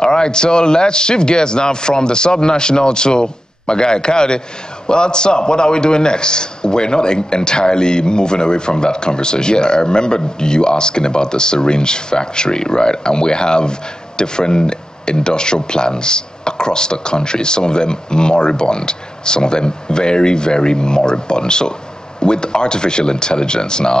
All right, so let's shift gears now from the subnational to my guy Kayode. Well, what's up? What are we doing next? We're not en- entirely moving away from that conversation. Yes. I remember you asking about the syringe factory, right? And we have different industrial plants across the country, some of them moribund, some of them very, very moribund. So with artificial intelligence now,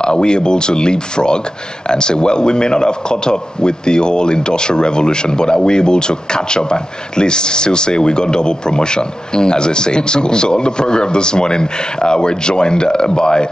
are we able to leapfrog and say, well, we may not have caught up with the whole industrial revolution, but are we able to catch up and at least still say we got double promotion, as they say in school? so on the program this morning, uh, we're joined by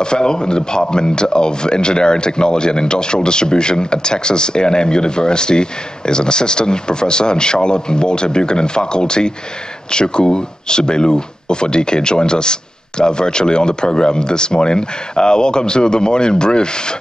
a fellow in the Department of Engineering, Technology, and Industrial Distribution at Texas A&M University, is an assistant professor at Charlotte and Walter Buchanan Faculty. Chuku Subelu Ufodike joins us uh, virtually on the program this morning. Uh, welcome to the morning brief.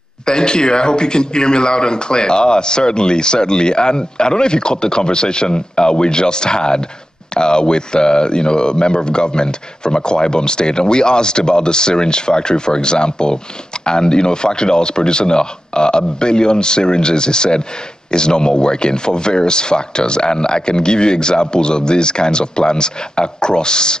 Thank you. I hope you can hear me loud and clear. Ah, certainly, certainly. And I don't know if you caught the conversation uh, we just had uh, with uh, you know a member of government from Akwa Ibom State, and we asked about the syringe factory, for example, and you know a factory that was producing a, a billion syringes. He said is no more working for various factors, and I can give you examples of these kinds of plants across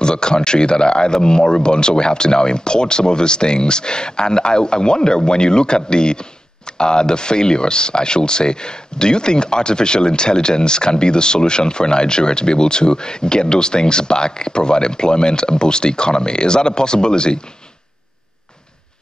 the country that are either moribund, so we have to now import some of these things. And I, I wonder when you look at the uh, the failures, I should say. Do you think artificial intelligence can be the solution for Nigeria to be able to get those things back, provide employment, and boost the economy? Is that a possibility?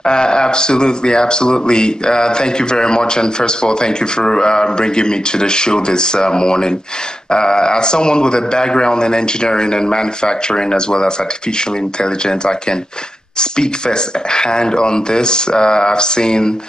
Uh, absolutely, absolutely. Uh, thank you very much. And first of all, thank you for uh, bringing me to the show this uh, morning. Uh, as someone with a background in engineering and manufacturing, as well as artificial intelligence, I can speak first hand on this. Uh, I've seen.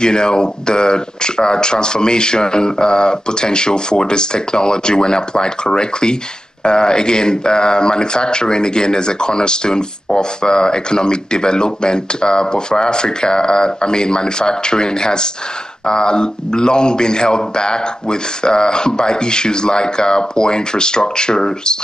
you know the tr- transformation potential for this technology when applied correctly. Uh, again, uh, manufacturing again is a cornerstone of uh, economic development. but for Africa, I mean, manufacturing has long been held back with by issues like poor infrastructures.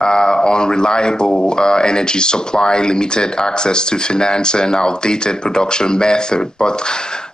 Uh, unreliable uh, energy supply, limited access to finance, and outdated production method. But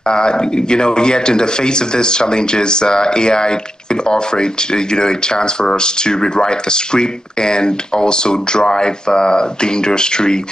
uh, you know, yet in the face of these challenges, AI could offer it, you know, a chance for us to rewrite the script and also drive the industry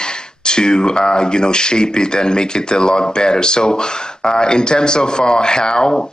to uh, you know shape it and make it a lot better. So, uh, in terms of uh, how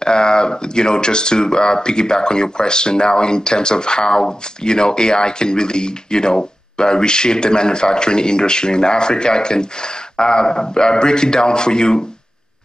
you know, just to piggyback on your question now, in terms of how you know AI can really you know reshape the manufacturing industry in Africa, I can break it down for you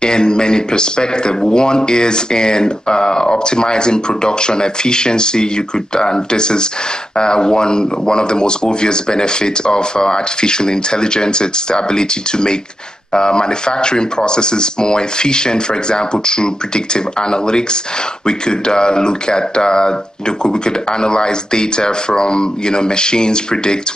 in many perspectives. One is in uh, optimizing production efficiency. You could, and this is uh, one one of the most obvious benefits of uh, artificial intelligence. It's the ability to make uh, manufacturing processes more efficient. For example, through predictive analytics, we could uh, look at uh, we could analyze data from you know machines, predict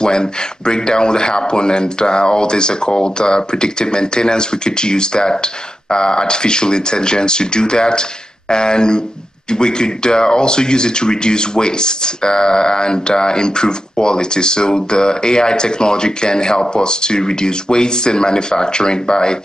when breakdown would happen, and all these are called predictive maintenance. We could use that uh, artificial intelligence to do that. And we could uh, also use it to reduce waste uh, and uh, improve quality. So the AI technology can help us to reduce waste in manufacturing by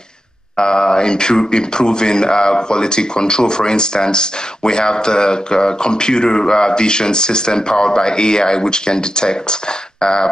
uh, improve, improving uh, quality control. For instance, we have the computer vision system powered by AI, which can detect,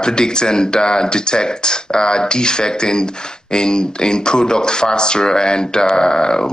predict, and detect defect in in in product faster and uh,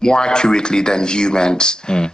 more accurately than humans. Mm.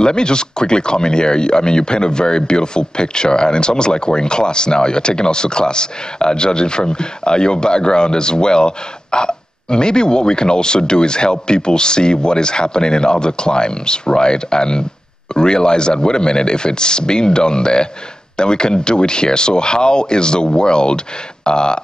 Let me just quickly come in here. I mean, you paint a very beautiful picture, and it's almost like we're in class now. You're taking us to class, uh, judging from uh, your background as well. Uh, maybe what we can also do is help people see what is happening in other climes, right? And realize that, wait a minute, if it's being done there, then we can do it here. So, how is the world uh,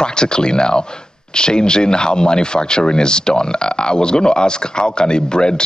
practically now changing how manufacturing is done. I was going to ask how can a bread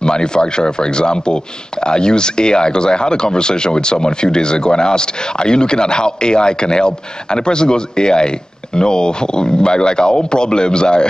manufacturer, for example, uh, use AI? Because I had a conversation with someone a few days ago and I asked, Are you looking at how AI can help? And the person goes, AI. No, like, like our own problems are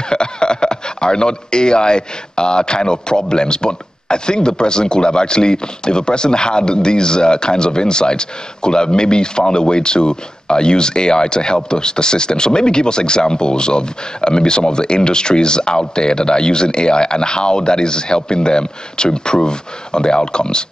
are not AI uh, kind of problems, but I think the person could have actually, if a person had these uh, kinds of insights, could have maybe found a way to uh, use AI to help the, the, system. So maybe give us examples of uh, maybe some of the industries out there that are using AI and how that is helping them to improve on the outcomes.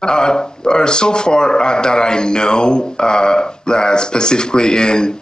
Uh, uh so far uh, that I know, specifically in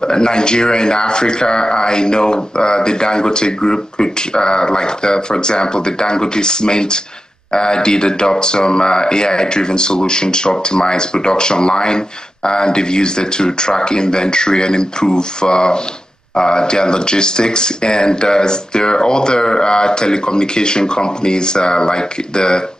Nigeria and Africa, I know uh, the Dangote group could, uh, like, the, for example, the Dangote cement uh, did adopt some uh, AI-driven solutions to optimize production line, and they've used it to track inventory and improve uh, uh, their logistics. And there are other telecommunication companies like the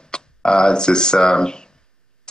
this. Um,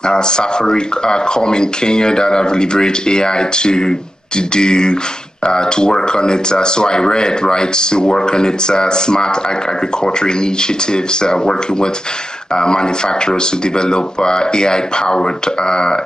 uh, Safaricom in Kenya that have leveraged AI to to do uh, to work on it. Uh, so I read, right, to work on its uh, smart ag- agriculture initiatives, uh, working with uh, manufacturers to develop uh, AI-powered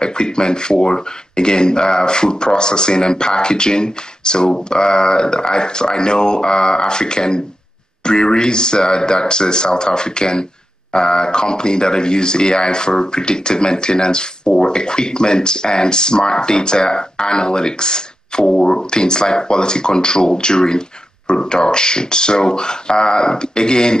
equipment for, again, food processing and packaging. So I, I know African breweries, that's a South African company that have used AI for predictive maintenance for equipment and smart data analytics for things like quality control during production. So uh, again,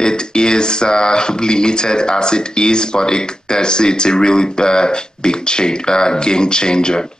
it is uh, limited as it is, but it, it's a really uh, big change, uh, game changer.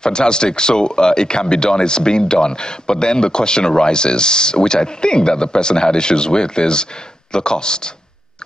Fantastic. So uh, it can be done. It's being done. But then the question arises, which I think that the person had issues with, is the cost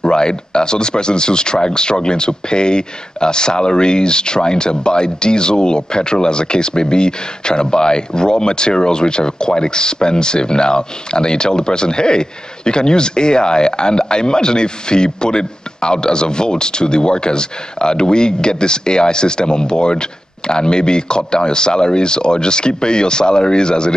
right? Uh, so this person is who's trying, struggling to pay uh, salaries, trying to buy diesel or petrol, as the case may be, trying to buy raw materials, which are quite expensive now. And then you tell the person, hey, you can use AI. And I imagine if he put it out as a vote to the workers, uh, do we get this AI system on board and maybe cut down your salaries or just keep paying your salaries as it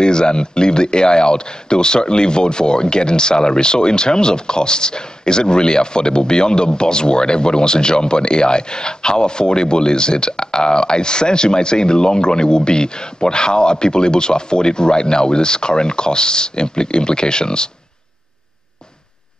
is and leave the AI out, they will certainly vote for getting salaries. So, in terms of costs, is it really affordable? Beyond the buzzword, everybody wants to jump on AI. How affordable is it? Uh, I sense you might say in the long run it will be, but how are people able to afford it right now with its current costs impl- implications?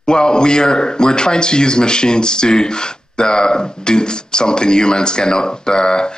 Well, we are we're trying to use machines to uh, do something humans cannot. Uh,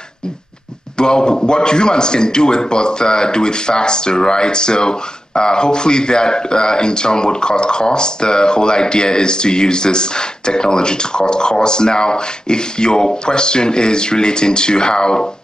well, what humans can do it, but uh, do it faster, right? So uh, hopefully that uh, in turn would cut costs. The whole idea is to use this technology to cut costs. Now, if your question is relating to how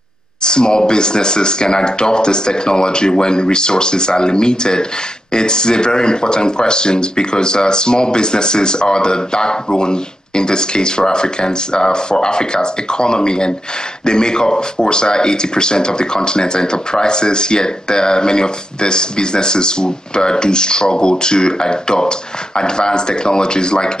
small businesses can adopt this technology when resources are limited, it's a very important question because uh, small businesses are the backbone in this case for Africans, uh, for Africa's economy. And they make up, of course, uh, 80% of the continent's enterprises, yet uh, many of these businesses would, uh, do struggle to adopt advanced technologies like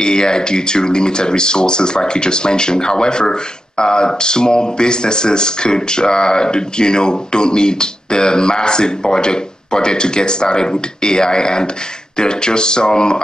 AI due to limited resources, like you just mentioned. However, uh, small businesses could, uh, you know, don't need the massive budget budget to get started with AI, and there are just some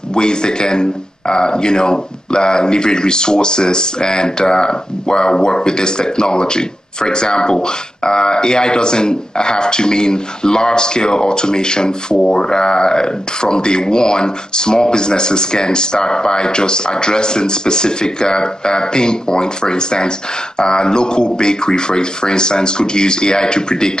ways they can uh, you know, uh, leverage resources and uh, work with this technology. For example, uh, AI doesn't have to mean large scale automation for uh, from day one. Small businesses can start by just addressing specific uh, uh pain point. For instance, uh, local bakery, for, for instance, could use AI to predict,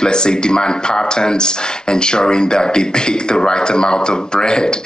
let's say, demand patterns, ensuring that they bake the right amount of bread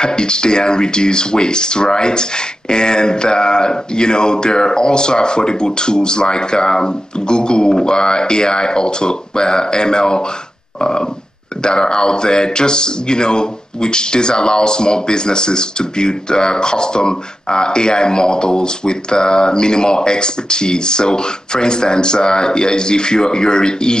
each day and reduce waste, right? And, uh, you know, there are also affordable tools like um, Google uh, AI Auto uh, ML um, that are out there, just, you know, which this allows small businesses to build uh, custom uh, AI models with uh, minimal expertise. So, for instance, if you're, you're e-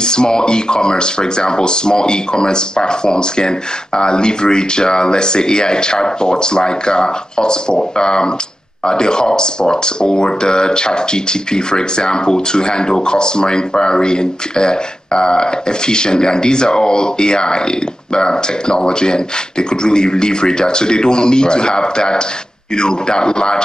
small e-commerce, for example, small e-commerce platforms can leverage, let's say, AI chatbots like Hotspot. Um, uh, the HubSpot or the ChatGTP, for example, to handle customer inquiry and uh, uh, efficiently. And these are all AI uh, technology, and they could really leverage that. So they don't need right. to have that you know that large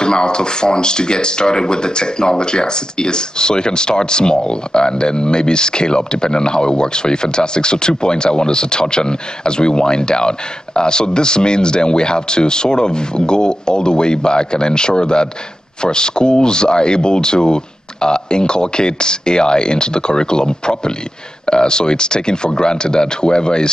amount of funds to get started with the technology as it is. So you can start small and then maybe scale up depending on how it works for you. Fantastic. So two points I wanted to touch on as we wind down. Uh, so this means then we have to sort of go all the way back and ensure that for schools are able to uh, inculcate AI into the curriculum properly. Uh, so it's taken for granted that whoever is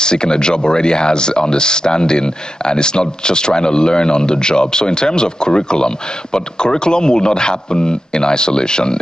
seeking a job already has understanding and it's not just trying to learn on the job. So in terms of curriculum, but curriculum will not happen in isolation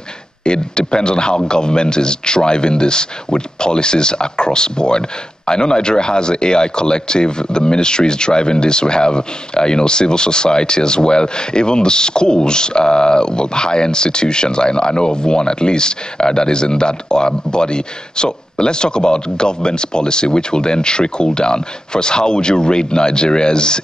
it depends on how government is driving this with policies across board. I know Nigeria has an AI collective. The ministry is driving this. We have, uh, you know, civil society as well. Even the schools, uh, well, higher institutions. I know, I know, of one at least uh, that is in that uh, body. So let's talk about government's policy, which will then trickle down. First, how would you rate Nigeria's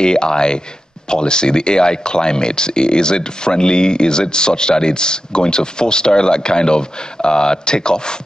AI policy, the AI climate? Is it friendly? Is it such that it's going to foster that kind of uh, takeoff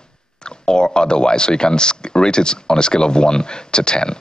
or otherwise? So you can rate it on a scale of one to 10. Um,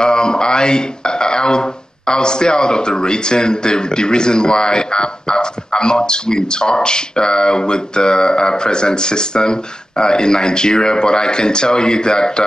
I, I'll, I'll stay out of the rating. The, the reason why I, am not too in touch uh, with the uh, present system uh, in Nigeria, but I can tell you that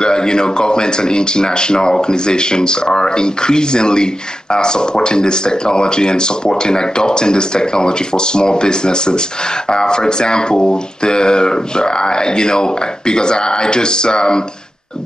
uh, you know, governments and international organizations are increasingly uh, supporting this technology and supporting adopting this technology for small businesses. Uh, for example, the, you know, because I, I just, um,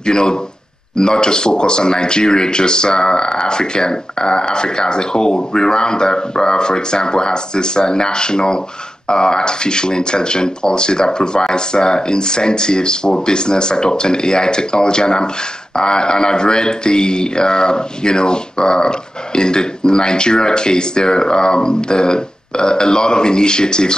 you know, not just focus on Nigeria, just uh, African, uh, Africa as a whole. Rwanda, uh, for example, has this national uh, artificial intelligence policy that provides uh, incentives for business adopting AI technology. And I'm uh, and I've read the uh, you know uh, in the Nigeria case there um, the uh, a lot of initiatives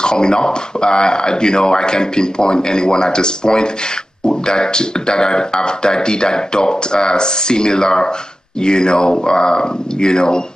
coming up. you know I can pinpoint anyone at this point that that that did adopt similar you know um, you know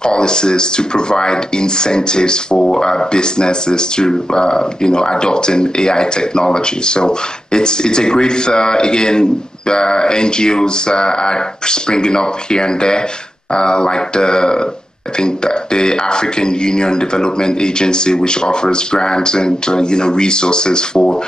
policies to provide incentives for uh, businesses to uh, you know adopting AI technology. So it's it's a great uh, again uh, NGOs uh, are springing up here and there, uh, like the I think that the African Union Development Agency, which offers grants and you know resources for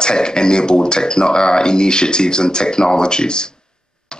tech-enabled techno- initiatives and technologies.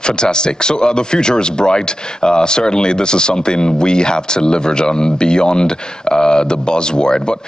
Fantastic. So uh, the future is bright. Uh, certainly, this is something we have to leverage on beyond uh, the buzzword. But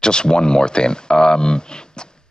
just one more thing. Um,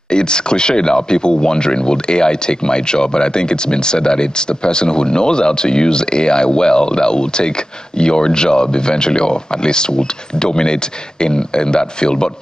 it's cliche now, people wondering, would AI take my job? But I think it's been said that it's the person who knows how to use AI well that will take your job eventually, or at least would dominate in, in that field. But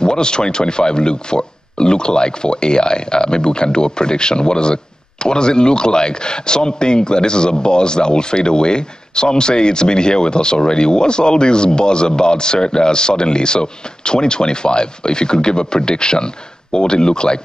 what does 2025 look for look like for AI? Uh, maybe we can do a prediction. What does it what does it look like? Some think that this is a buzz that will fade away. Some say it's been here with us already. What's all this buzz about uh, suddenly? So, 2025, if you could give a prediction, what would it look like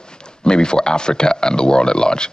maybe for Africa and the world at large?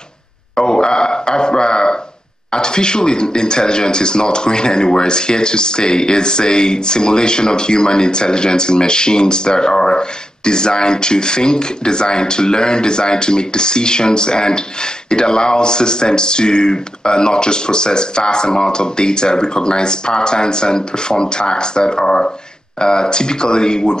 Oh, uh, uh, artificial intelligence is not going anywhere. It's here to stay. It's a simulation of human intelligence in machines that are designed to think, designed to learn, designed to make decisions, and it allows systems to uh, not just process vast amounts of data, recognize patterns, and perform tasks that are uh, typically would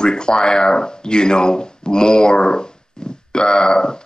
require, you know, more uh,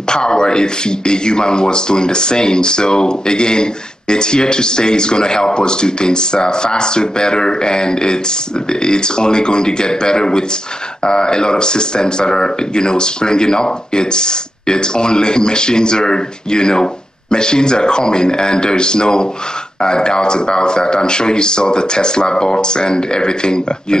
power if a human was doing the same. So again, it's here to stay. It's going to help us do things uh, faster, better, and it's it's only going to get better with uh, a lot of systems that are you know springing up. It's it's only machines are you know machines are coming, and there's no uh, doubt about that. I'm sure you saw the Tesla bots and everything. You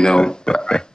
know.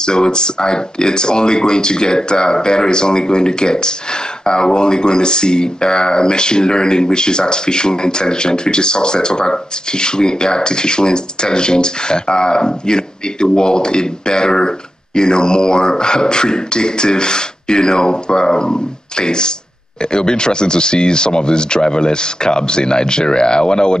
So it's I, it's only going to get uh, better. It's only going to get. Uh, we're only going to see uh, machine learning, which is artificial intelligence, which is subset of artificial artificial intelligence. Uh, you know, make the world a better, you know, more predictive, you know, um, place. It'll be interesting to see some of these driverless cabs in Nigeria. I wonder what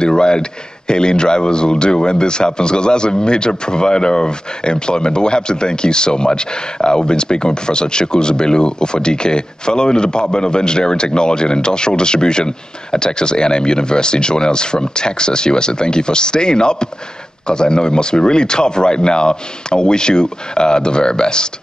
the ride hailing drivers will do when this happens, because that's a major provider of employment. But we have to thank you so much. Uh, we've been speaking with Professor Chukwuzubelu Ufodike, fellow in the Department of Engineering, Technology, and Industrial Distribution at Texas A&M University, joining us from Texas, USA. Thank you for staying up, because I know it must be really tough right now. I wish you uh, the very best.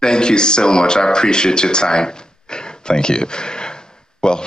Thank you so much. I appreciate your time. Thank you. Well,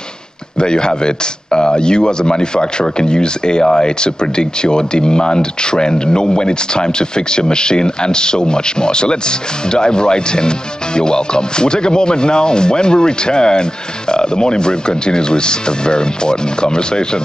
there you have it. Uh, you, as a manufacturer, can use AI to predict your demand trend, know when it's time to fix your machine, and so much more. So let's dive right in. You're welcome. We'll take a moment now. When we return, uh, the morning brief continues with a very important conversation.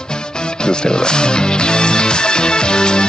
Just stay with us.